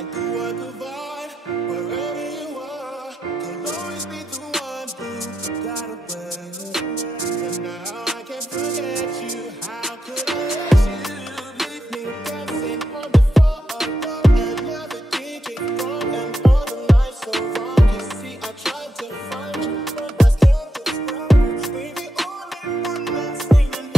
like the work. Wherever you are, you'll always be the one who got away.